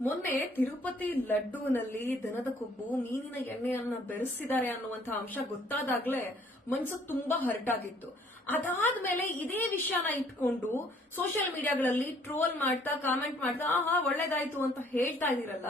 ಮೊನ್ನೆ ತಿರುಪತಿ ಲಡ್ಡೂನಲ್ಲಿ ದನದ ಕೊಬ್ಬು, ಮೀನಿನ ಎಣ್ಣೆಯನ್ನ ಬೆರೆಸಿದ್ದಾರೆ ಅನ್ನುವಂತ ಅಂಶ ಗೊತ್ತಾದಾಗ್ಲೇ ಮನ್ಸು ತುಂಬಾ ಹರ್ಟಾಗಿತ್ತು. ಅದಾದ್ಮೇಲೆ ಇದೇ ವಿಷಯನ ಇಟ್ಕೊಂಡು ಸೋಷಿಯಲ್ ಮೀಡಿಯಾಗಳಲ್ಲಿ ಟ್ರೋಲ್ ಮಾಡ್ತಾ ಕಾಮೆಂಟ್ ಮಾಡ್ತಾ, ಆಹಾ, ಒಳ್ಳೇದಾಯ್ತು ಅಂತ ಹೇಳ್ತಾ ಇದೀರಲ್ಲ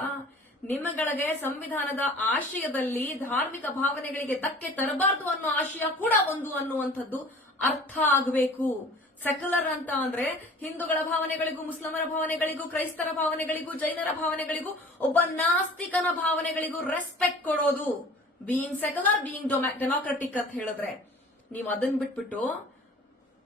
ನಿಮ್ಮಗಳಿಗೆ ಸಂವಿಧಾನದ ಆಶಯದಲ್ಲಿ ಧಾರ್ಮಿಕ ಭಾವನೆಗಳಿಗೆ ಧಕ್ಕೆ ತರಬಾರದು ಅನ್ನೋ ಆಶಯ ಕೂಡ ಒಂದು ಅನ್ನುವಂಥದ್ದು ಅರ್ಥ ಆಗಬೇಕು. ಸೆಕ್ಯುಲರ್ ಅಂತ ಅಂದ್ರೆ ಹಿಂದೂಗಳ ಭಾವನೆಗಳಿಗೂ, ಮುಸ್ಲಿಮರ ಭಾವನೆಗಳಿಗೂ, ಕ್ರೈಸ್ತರ ಭಾವನೆಗಳಿಗೂ, ಜೈನರ ಭಾವನೆಗಳಿಗೂ, ಒಬ್ಬ ನಾಸ್ತಿಕನ ಭಾವನೆಗಳಿಗೂ ರೆಸ್ಪೆಕ್ಟ್ ಕೊಡೋದು. ಬೀಯಿಂಗ್ ಸೆಕ್ಯುಲರ್ ಬೀಯಿಂಗ್ ಡೆಮಾಕ್ರೆಟಿಕ್ ಅಂತ ಹೇಳಿದ್ರೆ. ನೀವು ಅದನ್ನ ಬಿಟ್ಬಿಟ್ಟು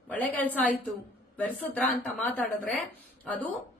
ಒಳ್ಳೆ ಕೆಲಸ ಆಯ್ತು. ಬೆರೆಸಿದ್ರ ಅಂತ ಮಾತಾಡಿದ್ರೆ ಅದು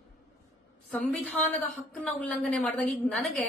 ಸಂವಿಧಾನದ ಹಕ್ಕನ್ನ ಉಲ್ಲಂಘನೆ ಮಾಡಿದಾಗ ಈಗ ನನಗೆ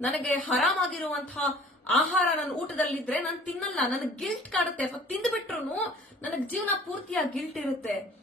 ನನಗೆ ಹರಾಮಾಗಿರುವಂತಹ ಆಹಾರ ನನ್ನ ಊಟದಲ್ಲಿದ್ರೆ ನಾನು ತಿನ್ನಲ್ಲ. ನನಗೆ ಗಿಲ್ಟ್ ಕಾಡುತ್ತೆ. ತಿಂದ್ಬಿಟ್ರು ನನಗೆ ಜೀವನ ಪೂರ್ತಿಯ ಗಿಲ್ಟ್ ಇರುತ್ತೆ.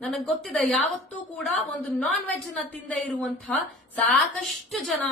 ನನಗೆ ಗೊತ್ತಿದೆ, ಯಾವತ್ತೂ ಕೂಡ ಒಂದು ನಾನ್ ವೆಜ್ನ ತಿಂದೇ ಇರುವಂತಹ ಸಾಕಷ್ಟು ಜನ,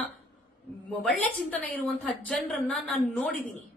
ಒಳ್ಳೆ ಚಿಂತನೆ ಇರುವಂತಹ ಜನರನ್ನ ನಾನು ನೋಡಿದೀನಿ.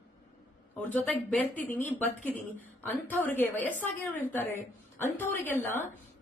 ಅವ್ರ ಜೊತೆಗೆ ಬೆರ್ತಿದೀನಿ, ಬದುಕಿದೀನಿ. ಅಂಥವ್ರಿಗೆ ವಯಸ್ಸಾಗಿರೋರು ಇರ್ತಾರೆ. ಅಂಥವ್ರಿಗೆಲ್ಲ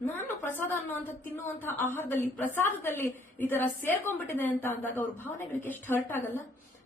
ನಾನು ಪ್ರಸಾದ ಅನ್ನುವಂಥ ತಿನ್ನುವಂತ ಆಹಾರದಲ್ಲಿ, ಪ್ರಸಾದದಲ್ಲಿ ಈ ತರ ಸೇರ್ಕೊಂಡ್ಬಿಟ್ಟಿದೆ ಅಂತ ಅಂದಾಗ ಅವ್ರ ಭಾವನೆಗಳಿಗೆ ಎಷ್ಟು ಹರ್ಟ್ ಆಗಲ್ಲ?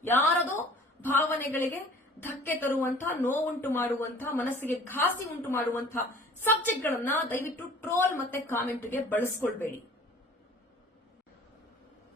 ಯಾರದೋ ಭಾವನೆಗಳಿಗೆ ಧಕ್ಕೆ ತರುವಂತಹ ನೋವುಂಟು ಮಾಡುವಂತಹ ಮನಸ್ಸಿಗೆ ಘಾಸಿ ಉಂಟು ಮಾಡುವಂತಹ ಸಬ್ಜೆಕ್ಟ್ ಗಳನ್ನ ದಯವಿಟ್ಟು ಟ್ರೋಲ್ ಮತ್ತೆ ಕಾಮೆಂಟ್ಗೆ ಬಳಸ್ಕೊಳ್ಬೇಡಿ.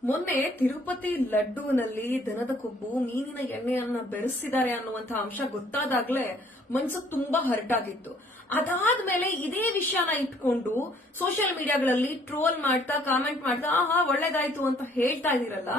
ಮೊನ್ನೆ ತಿರುಪತಿ ಲಡ್ಡುನಲ್ಲಿ ದನದ ಕೊಬ್ಬು, ಮೀನಿನ ಎಣ್ಣೆಯನ್ನ ಬೆರೆಸಿದ್ದಾರೆ ಅನ್ನುವಂತ ಅಂಶ ಗೊತ್ತಾದಾಗ್ಲೇ ಮನಸ್ಸು ತುಂಬಾ ಹರ್ಟಾಗಿತ್ತು. ಅದಾದ್ಮೇಲೆ ಇದೇ ವಿಷಯನ ಇಟ್ಕೊಂಡು ಸೋಷಿಯಲ್ ಮೀಡಿಯಾಗಳಲ್ಲಿ ಟ್ರೋಲ್ ಮಾಡ್ತಾ, ಕಾಮೆಂಟ್ ಮಾಡ್ತಾ, ಆಹಾ, ಒಳ್ಳೇದಾಯ್ತು ಅಂತ ಹೇಳ್ತಾ ಇದೀರಲ್ಲ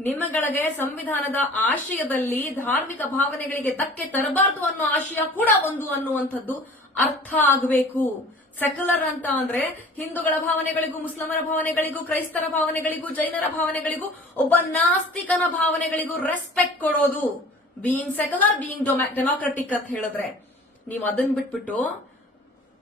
ನಿಮ್ಮಗಳಿಗೆ ಸಂವಿಧಾನದ ಆಶಯದಲ್ಲಿ ಧಾರ್ಮಿಕ ಭಾವನೆಗಳಿಗೆ ತಕ್ಕೆ ತರಬಾರದು ಅನ್ನೋ ಆಶಯ ಕೂಡ ಒಂದು ಅನ್ನುವಂಥದ್ದು ಅರ್ಥ ಆಗಬೇಕು. ಸೆಕ್ಯುಲರ್ ಅಂತ ಅಂದ್ರೆ ಹಿಂದೂಗಳ ಭಾವನೆಗಳಿಗೂ, ಮುಸ್ಲಿಮರ ಭಾವನೆಗಳಿಗೂ, ಕ್ರೈಸ್ತರ ಭಾವನೆಗಳಿಗೂ, ಜೈನರ ಭಾವನೆಗಳಿಗೂ, ಒಬ್ಬ ನಾಸ್ತಿಕನ ಭಾವನೆಗಳಿಗೂ ರೆಸ್ಪೆಕ್ಟ್ ಕೊಡೋದು. ಬೀಯಿಂಗ್ ಸೆಕ್ಯುಲರ್ ಬೀಯಿಂಗ್ ಡೆಮಾಕ್ರೆಟಿಕ್ ಅಂತ ಹೇಳಿದ್ರೆ. ನೀವು ಅದನ್ನ ಬಿಟ್ಬಿಟ್ಟು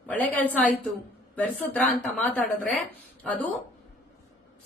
ಒಳ್ಳೆ ಕೆಲಸ ಆಯ್ತು. ಬೆರೆಸಿದ್ರ ಅಂತ ಮಾತಾಡಿದ್ರೆ ಅದು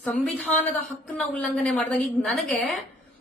ಸಂವಿಧಾನದ ಹಕ್ಕನ್ನ ಉಲ್ಲಂಘನೆ ಮಾಡಿದಾಗ ಈಗ ನನಗೆ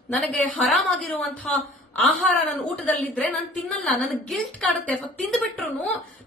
ನನಗೆ ಹರಾಮಾಗಿರುವಂತಹ ಆಹಾರ ನನ್ನ ಊಟದಲ್ಲಿದ್ರೆ ನಾನು ತಿನ್ನಲ್ಲ ನನಗೆ ಗಿಲ್ಟ್ ಕಾಡುತ್ತೆ. ತಿಂದ್ಬಿಟ್ರು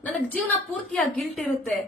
ನನಗೆ ಜೀವನ ಪೂರ್ತಿಯ ಗಿಲ್ಟ್ ಇರುತ್ತೆ.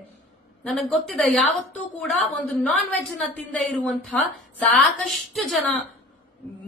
ನನಗೆ ಗೊತ್ತಿದೆ, ಯಾವತ್ತೂ ಕೂಡ ಒಂದು ನಾನ್ ವೆಜ್ನ ತಿಂದೇ ಇರುವಂತಹ ಸಾಕಷ್ಟು ಜನ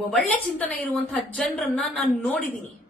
ಒಳ್ಳೆ ಚಿಂತನೆ ಇರುವಂತಹ ಜನರನ್ನ ನಾನು ನೋಡಿದೀನಿ.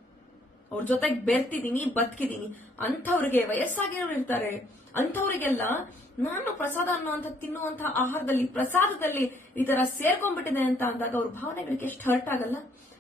ಅವ್ರ ಜೊತೆಗೆ ಬೆರ್ತಿದೀನಿ, ಬದುಕಿದೀನಿ. ಅಂಥವ್ರಿಗೆ ವಯಸ್ಸಾಗಿರೋರು ಇರ್ತಾರೆ. ಅಂಥವ್ರಿಗೆಲ್ಲ ನಾನು ಪ್ರಸಾದ ಅನ್ನುವಂಥ ತಿನ್ನುವಂತ ಆಹಾರದಲ್ಲಿ, ಪ್ರಸಾದದಲ್ಲಿ ಈ ತರ ಸೇರ್ಕೊಂಡ್ಬಿಟ್ಟಿದೆ ಅಂತ ಅಂದಾಗ ಅವ್ರ ಭಾವನೆಗಳಿಗೆ ಎಷ್ಟು ಹರ್ಟ್ ಆಗಲ್ಲ.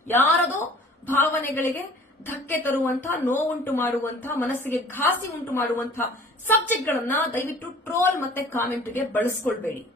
ಯಾರದೋ ಭಾವನೆಗಳಿಗೆ ಧಕ್ಕೆ ತರುವಂತ ನೋವುಂಟು ಮಾಡುವಂತ ಮನಸ್ಸಿಗೆ ಘಾಸಿ ಉಂಟು ಮಾಡುವಂತ ಸಬ್ಜೆಕ್ಟ್ ಗಳನ್ನ ದಯವಿಟ್ಟು ಟ್ರೋಲ್ ಮತ್ತೆ ಕಾಮೆಂಟ್ಗೆ ಬಳಸ್ಕೊಳ್ಬೇಡಿ.